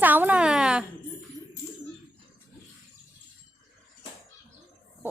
เสาน่ะ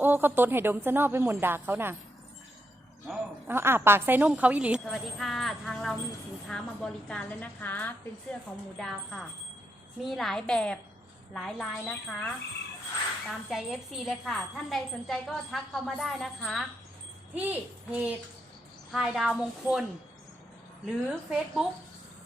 โอ้เขาตดให้ดมซะเนอกไปหมุนดากเขาน่ะเอาเอาอ่าปากใส่นมเขาอีหลี สวัสดีค่ะ ทางเรามีสินค้ามาบริการแล้วนะคะ เป็นเสื้อของหมูดาวค่ะ มีหลายแบบหลายลายนะคะ ตามใจ FC เลยค่ะ ท่านใดสนใจก็ทักเข้ามาได้นะคะ ที่เพจพายดาวมงคล หรือ Facebook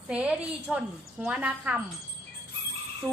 เสรีชน หัวนาคำ 0801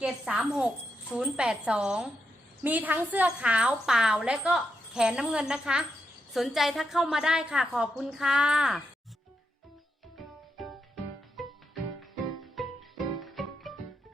736 082 มีทั้งเสื้อขาวเปล่าและก็แขนน้ำเงินนะคะ สนใจถ้าเข้ามาได้ค่ะ ขอบคุณค่ะ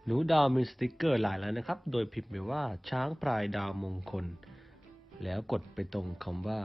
หนูดาวมีสติกเกอร์หลายแล้วนะครับ โดยพิมพ์ไปว่าช้างพลายดาวมงคล แล้วกดไปตรงคำว่า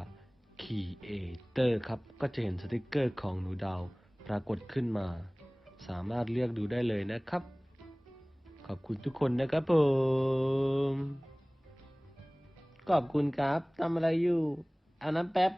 Creator ครับ ก็จะเห็นสติกเกอร์ของหนูดาวปรากฏขึ้นมา สามารถเลือกดูได้เลยนะครับ ขอบคุณทุกคนนะครับผม ขอบคุณครับทำอะไรอยู่อาน้ำแป๊บ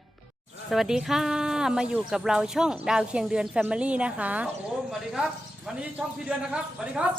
สวัสดีค่ะ มาอยู่กับเราช่องดาวเคียงเดือน Family นะคะ ครับผมสวัสดีครับ วันนี้ช่องพี่เดือนนะครับสวัสดีครับ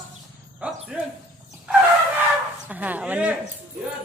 ครับเดือนอาหาวันนี้ เดือน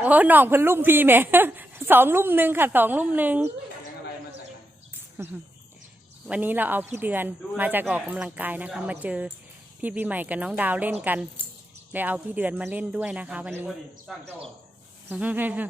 โอ้น้องเพิ่นลุ่มพีแหม สองลุ่มหนึ่งค่ะ สองลุ่มหนึ่งยังอะไรมาจากไหน วันนี้เราเอาพี่เดือนมาจากออกกำลังกายนะคะ มาเจอพี่ปีใหม่กับน้องดาวเล่นกันเลยเอาพี่เดือนมาเล่นด้วยนะคะ วันนี้สร้างเจ้าเหรอ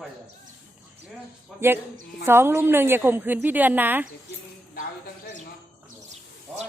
ไปเลยเนี่ยวันอย่านี้สองลุ่มหนึ่งอย่าข่มขืนพี่เดือนนะเส้นเนาะโอ้ย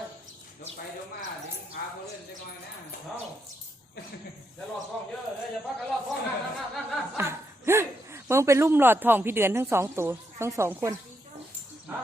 เดี๋ยวไปเดี๋ยวมาเดี๋ยวพาเขาเล่นจะน้อยนะเอาจะรอดท้องเยอะเลยอย่าพักกันรอดท้องนะนะนะนะนะมึงเป็นลุ่มหลอดทองพี่เดือนทั้งสองตัวทั้งสองคนฮะ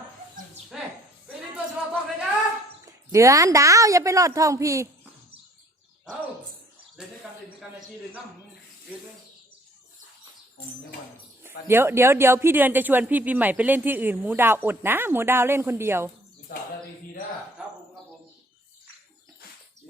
ไปนี่ตัวจะรอดท้องเลยจ้า เดือนดาวอย่าไปหลอดทองพี่เอาเล่นด้วยกันเล่นด้วยกันในที่เล่นน้ำเล่นด้วยผมยังไงเดี๋ยวเดี๋ยวเดี๋ยวพี่เดือนจะชวนพี่ปีใหม่ไปเล่นที่อื่นหมูดาวอดนะหมูดาวเล่นคนเดียวสาวจะตีทีได้ครับผมครับผม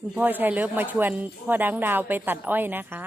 คุณพ่อชายเลิฟมาชวนพ่อดังดาวไปตัดอ้อยนะคะ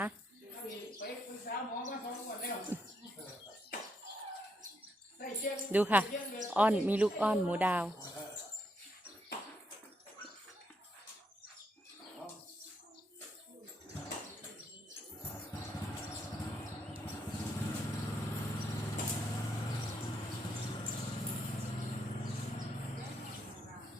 ไปปรึกษาหมอมาสองคนแล้วได้เจ็บดูค่ะ อ้อนมีลูกอ้อนหมูดาว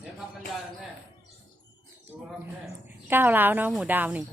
เดี๋ยวครับบรรยายแม่ดูครับแม่ ก้าวร้าวเนาะหมูดาวนี่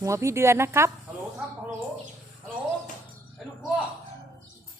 หัวพี่เดือนนะครับฮัลโหลครับฮัลโหลฮัลโหลไอ้ลูกพ่อ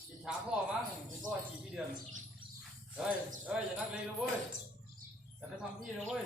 กินขาพ่อมั้งคุณพ่อขี่พี่เดือนเฮ้ยเฮ้ยอย่านักเลงนะเว้ยอย่าไปทำพี่นะเว้ย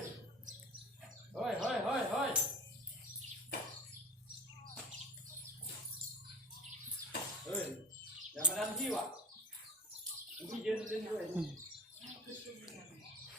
เฮ้ยเฮ้ยเฮ้ยเฮ้ยเฮ้ยอย่ามาดันพี่ว่ะพี่ยืนเล่นด้วย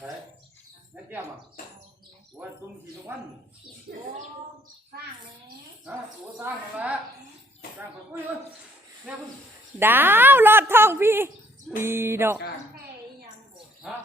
เฮ้ ยนักแก้มอะว่าตุ้มขี่ตรงนั้นฮะโอ้สร้างมาแล้วสร้างไปอุ้ยเอ้ยแม่คุณดาวรอดท้องพี่วีเนาะกลางฮะ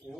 โอ้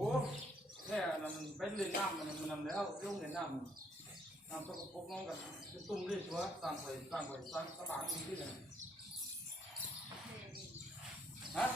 แค่นั้นมันเป็นเล่นน้ำมันมันนำแล้วลงเล่นน้ำน้ำต้องพกน้องกันตุ้มเรื่อยชัวสร้างไปสร้างไปสร้างสบายจริงๆเลยฮะ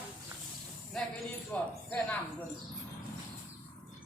แน่แค่นี้ตัวแค่น้ำจนส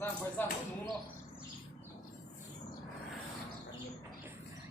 ร้างไปสร้างหนูเนาะ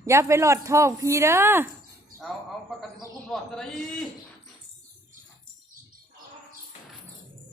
อย่าไปหลอดท้องพี่เด้อเอาเอาประกันที่มาคุ้มรอดจะได้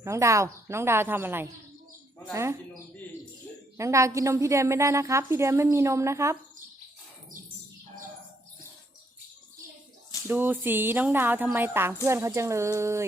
น้องดาว น้องดาวทำอะไรน้องนายกินนมที่น้องดาวกินนมพี่เดือนไม่ได้นะครับ พี่เดือนไม่มีนมนะครับ ดูสีน้องดาวทำไมต่างเพื่อนเขาจังเลย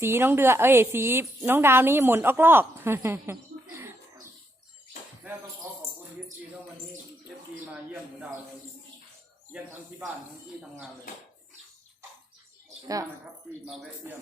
สีน้องเดือ เอ้ย สีน้องดาวนี่หมุนออกลอกแม่ต้องขอขอบคุณเอฟซีทั้งวันนี้เอฟซีมาเยี่ยมหมูดาวเลยเยี่ยมทั้งที่บ้านทั้งที่ทำงานเลยขอบคุณมากนะครับที่มาแวะเยี่ยม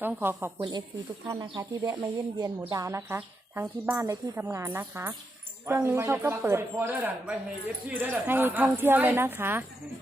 ต้องขอขอบคุณ FC ทุกท่านนะคะ ที่แวะมาเยี่ยมเยียนหมูดาวนะคะ ทั้งที่บ้านและที่ทำงานนะคะช่วงนี้เขาก็เปิด พอได้ดันไปให้เอฟซีได้ดันให้ท่องเที่ยวเลยนะคะ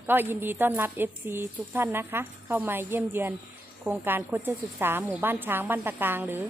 ก็ยินดีต้อนรับ FC ทุกท่านนะคะ เข้ามาเยี่ยมเยือนโครงการโคชศึกษาหมู่บ้านช้างบ้านตะกาง หรือ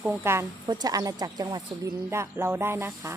โครงการโคชอาณาจักรจังหวัดสุรินทร์เราได้นะคะ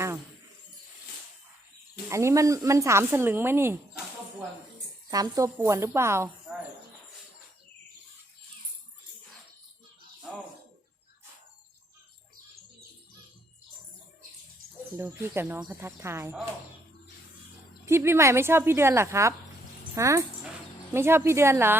อ้าวอันนี้มันมันสามสลึงไหมนี่สามตัวป่วนสามตัวป่วนหรือเปล่าใช่ดูพี่กับน้องเขาทักทายา พี่ปีใหม่ไม่ชอบพี่เดือนเหรอครับฮะไม่ชอบพี่เดือนเหรอ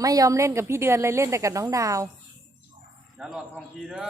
ไม่ยอมเล่นกับพี่เดือนเลยเล่นแต่กับน้องดาวอย่าหลอดทองทีเด้อ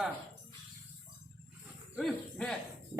เฮ้ยแม่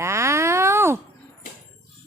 ดาว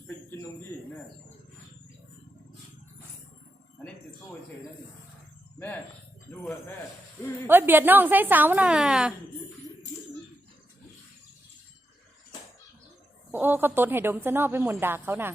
ไปกินนมพี่แม่อันนี้ติดโซ่เฉยๆนะสิแม่ดูอะแม่เฮ้ยเอ้ยเบียดน้องใส่เสาน่ะ โอ้เขาตดให้ดมซะนอกไปหมุนดากเขาน่ะ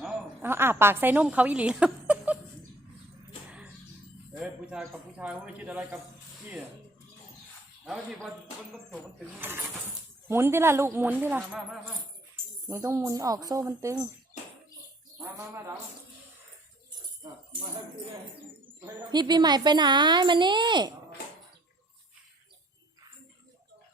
เอาเอาอ่าปากใส่นุ่มเขาอีหลีเอ้ยผู้ชายกับผู้ชายเขาไม่คิดอะไรกับพี่อะแล้วที่มันมันมันโสมันถึงมันหมุนที่ละลูกหมุนที่ละมามามามาหนูต้องหมุนออกโซ่มันตึงมามามาดาวอะมาให้พี่เลยไปครับพี่ปีใหม่ไปไหนมานี่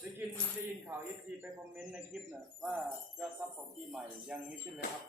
ได้ยินได้ยินข่าวเอฟซี ไปคอมเมนต์ในคลิปน่ะว่ายอดซับของปีใหม่ยังไม่ขึ้นเลยครับ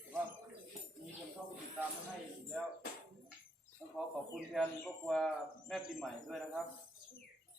แต่ว่ามีคนเข้าไปติดตามมาให้อีกแล้วต้องขอขอบคุณแทนครอบครัวแม่ปีใหม่ด้วยนะครับ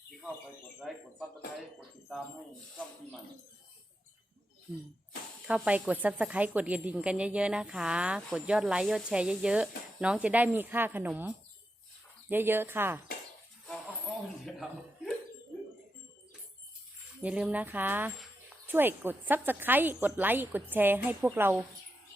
ที่เข้าไปกดไลค์กดซับสไครต์กดติดตามให้ช่องปีใหม่เข้าไปกดซับสไครต์กดกระดิ่งกันเยอะๆนะคะ กดยอดไลค์ยอดแชร์เยอะๆ น้องจะได้มีค่าขนม เยอะๆค่ะอ๋ออ๋ออ๋อเดี๋ยว อย่าลืมนะคะ ช่วยกดซับสไครต์กดไลค์กดแชร์ให้พวกเรา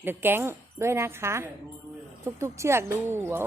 เดอะแก๊งด้วยนะคะแม่ดูดูเลยทุกๆเชือกดูโอ้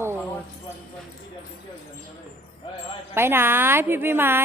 ไปเที่ยวอย่างเดียวเลยเฮ้ยเฮ้ยไปไหนพี่ปีใหม่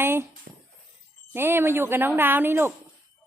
นี่มาอยู่กับน้องดาวนี่ลูก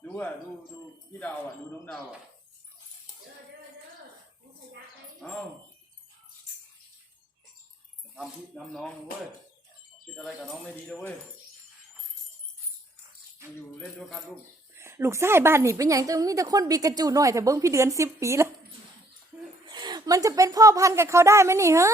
ดูอะดูดูพี่ดาวอะดูน้องดาวอะเอ้าทำพิษน้ำน้องเว้ยคิดอะไรกับน้องไม่ดีนะเว้ย มาอยู่เล่นด้วยกันลูกลูกชายบ้านนี่เป็นอย่างจังมีแต่คนบีกระจูหน่อยแต่เบิ้งพี่เดือนสิบปีแล้ว มันจะเป็นพ่อพันธุ์กับเขาได้ไหมนี่ฮะ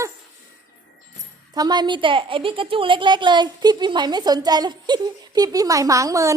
ทำไมมีแต่ไอ้บิ๊กกระจูเล็ก ๆ เลย พี่ปีใหม่ไม่สนใจเลยพี่พี่ปีใหม่หมางเมิน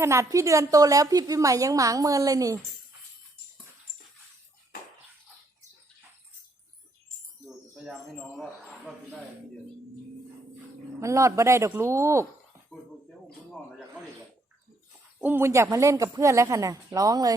ขนาดพี่เดือนโตแล้ว พี่ปีใหม่ยังหมางเมินเลยนี่ดูพยายามให้น้องรอดรอดที่ได้ทีเดียว มันรอดบ่ได้ดอกลูก อุ้มบุญอยากมาเล่นกับเพื่อนแล้วค่ะน่ะร้องเลย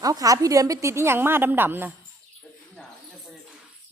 เอาขาพี่เดือนไปติดอีหยังมาดำๆนะเป็นที่หนาเนี่ยไป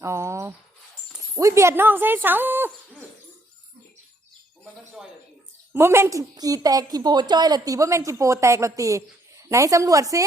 อ๋อ อุ้ยเบียดน้องใส่เสามันก็จอยอะสิโมเมนกี่แตกกี่โปจ้อยละตีโมเมนกี่โปแตกละตี ไหนสำรวจสิ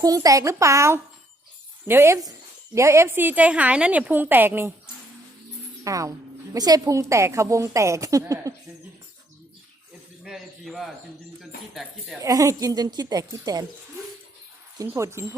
พุงแตกหรือเปล่า เดี๋ยวเอฟเดี๋ยวเอฟซีใจหายนะเนี่ยพุงแตกนี่ อ้าว ไม่ใช่พุงแตกค่ะวงแตก แม่กินกินเอฟแม่เอฟซีว่ากินกินจนขี้แตกขี้แตกเออกินจนขี้แตกขี้แตน กินโผดกินโพ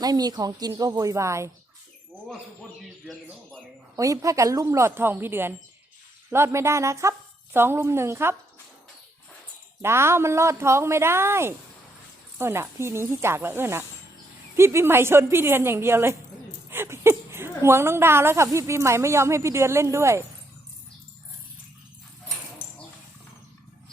ไม่มีของกินก็โวยวาย โอ้สุพจน์ดีเดือนเลยเนาะบ้านนี้โอ้ยพากันลุ่มหลอดทองพี่เดือน รอดไม่ได้นะครับ สองลุมหนึ่งครับ ดาวมันรอดท้องไม่ได้ เออน่ะ พี่หนี้พี่จากแล้วเออน่ะ พี่ปีใหม่ชนพี่เดือนอย่างเดียวเลยพี่ ห่วงน้องดาวแล้วค่ะ พี่ปีใหม่ไม่ยอมให้พี่เดือนเล่นด้วย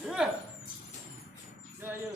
เฮ้ยเฮ้ยเฮ้ย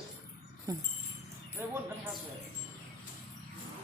เฮ้ยวุ่นกันครับเลย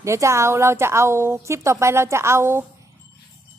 เดี๋ยวจะเอาเราจะเอาคลิปต่อไปเราจะเอา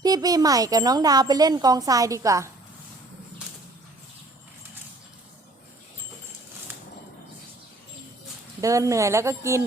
พี่ปีใหม่กับน้องดาวไปเล่นกองทรายดีกว่า เดินเหนื่อยแล้วก็กิน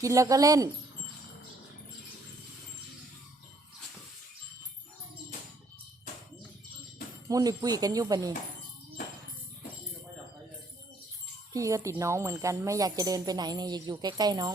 กินแล้วก็เล่น มุนในปุยกันอยู่ปะนี่พี่ก็ติดน้องเหมือนกัน ไม่อยากจะเดินไปไหนเนี่ยอยากอยู่ใกล้ๆน้อง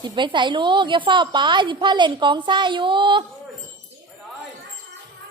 สิไปใส่ลูกอย่าเฝ้าไปสิพาเล่นกองทรายอยู่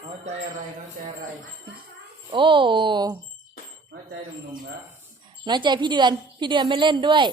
น้อยใจอะไรน้อยใจอะไร โอ้ น้อยใจหนุ่มๆนะน้อยใจพี่เดือน พี่เดือนไม่เล่นด้วย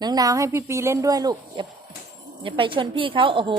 นังดาวให้พี่ปีเล่นด้วยลูก อย่าอย่าไปชนพี่เขาโอ้โห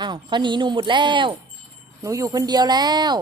อ้าวเขาหนีหนูหมดแล้ว หนูอยู่คนเดียวแล้ว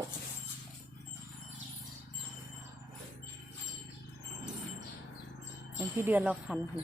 งั้นพี่เดือนเราคันคัน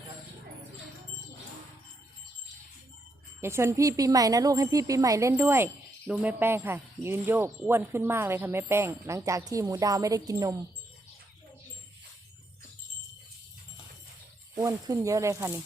อย่าชนพี่ปีใหม่นะลูกให้พี่ปีใหม่เล่นด้วย ดูแม่แป้งค่ะ ยืนโยกอ้วนขึ้นมากเลยค่ะแม่แป้ง หลังจากที่หมูดาวไม่ได้กินนม อ้วนขึ้นเยอะเลยค่ะนี่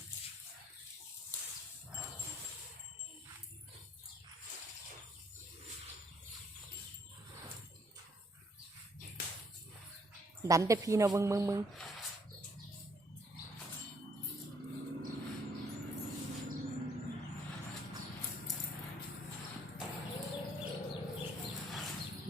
ดันแต่พี่เนาะเบึงเบึงเบึง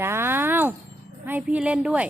ดาว ให้พี่เล่นด้วย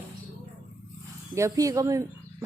เดี๋ยวพี่ก็ไม่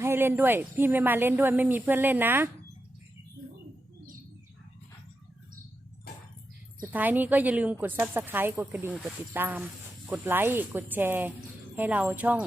ให้เล่นด้วย พี่ไม่มาเล่นด้วยไม่มีเพื่อนเล่นนะ สุดท้ายนี้ก็อย่าลืมกด subscribe กดกระดิ่งกดติดตาม กดไลค์กดแชร์ ให้เราช่อง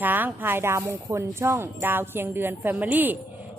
ช้างพายดาวมงคลช่องดาวเคียงเดือน Family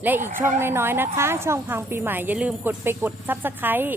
และอีกช่องน้อยๆนะคะ ช่องพังปีใหม่อย่าลืมกดไปกด subscribe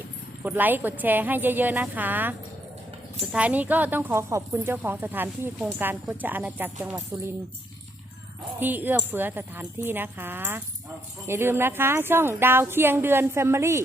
กดไลค์กดแชร์ให้เยอะๆนะคะ สุดท้ายนี้ก็ต้องขอขอบคุณเจ้าของสถานที่โครงการโคชอาณาจักรจังหวัดสุรินทร์ที่เอื้อเฟื้อสถานที่นะคะ อย่าลืมนะคะ ช่องดาวเคียงเดือน Family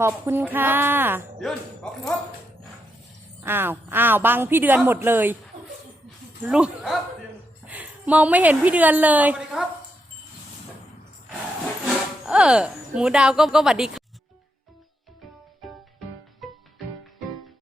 ขอบคุณค่ะเดือนขอบคุณครับอ้าวอ้าวบังพี่เดือนหมดเลยลูกมองไม่เห็นพี่เดือนเลย เออ หมูดาวก็ก็หวัดดีค่ะ